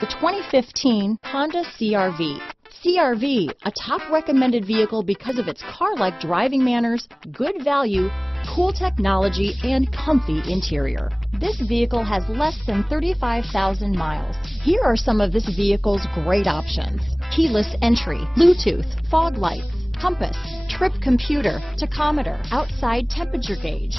The 2015 Honda CRV. CRV, a top recommended vehicle because of its car-like driving manners, good value, cool technology, and comfy interior. This vehicle has less than 35,000 miles. Here are some of this vehicle's great options. Keyless entry, Bluetooth, fog lights, compass, trip computer, tachometer, outside temperature gauge,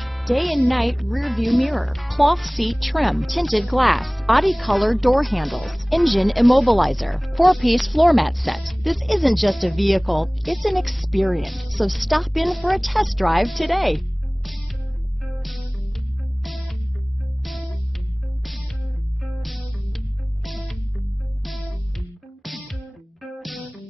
day and night rear view mirror, cloth seat trim, tinted glass, body color door handles, engine immobilizer, four-piece floor mat set. This isn't just a vehicle, it's an experience. So stop in for a test drive today.